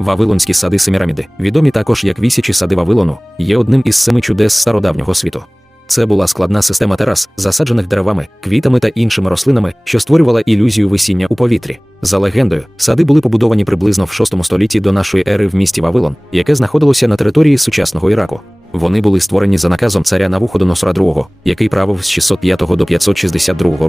Вавилонські сади Семіраміди, відомі також як вісячі сади Вавилону, є одним із семи чудес стародавнього світу. Це була складна система терас, засаджених деревами, квітами та іншими рослинами, що створювала ілюзію висіння у повітрі. За легендою, сади були побудовані приблизно в 6 столітті до нашої ери в місті Вавилон, яке знаходилося на території сучасного Іраку. Вони були створені за наказом царя Навуходоносора II, який правив з 605 до 562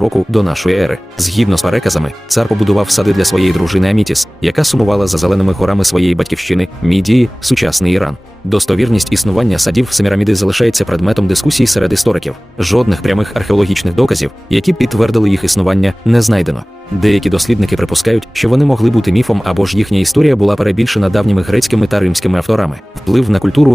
року до нашої ери. Згідно з переказами, цар побудував сади для своєї дружини Амітіс, яка сумувала за зеленими горами своєї батьківщини, Мідії, сучасний Іран. Достовірність існування садів Семіраміди залишається предметом дискусій серед істориків. Жодних прямих археологічних доказів, які підтвердили їх існування, не знайдено. Деякі дослідники припускають, що вони могли бути міфом або ж їхня історія була перебільшена давніми грецькими та римськими авторами. Вплив на культуру,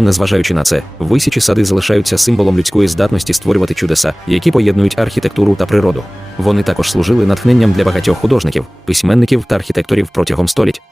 незважаючи на це, висячі сади залишаються символом людської здатності створювати чудеса, які поєднують архітектуру та природу. Вони також служили натхненням для багатьох художників, письменників та архітекторів протягом століть.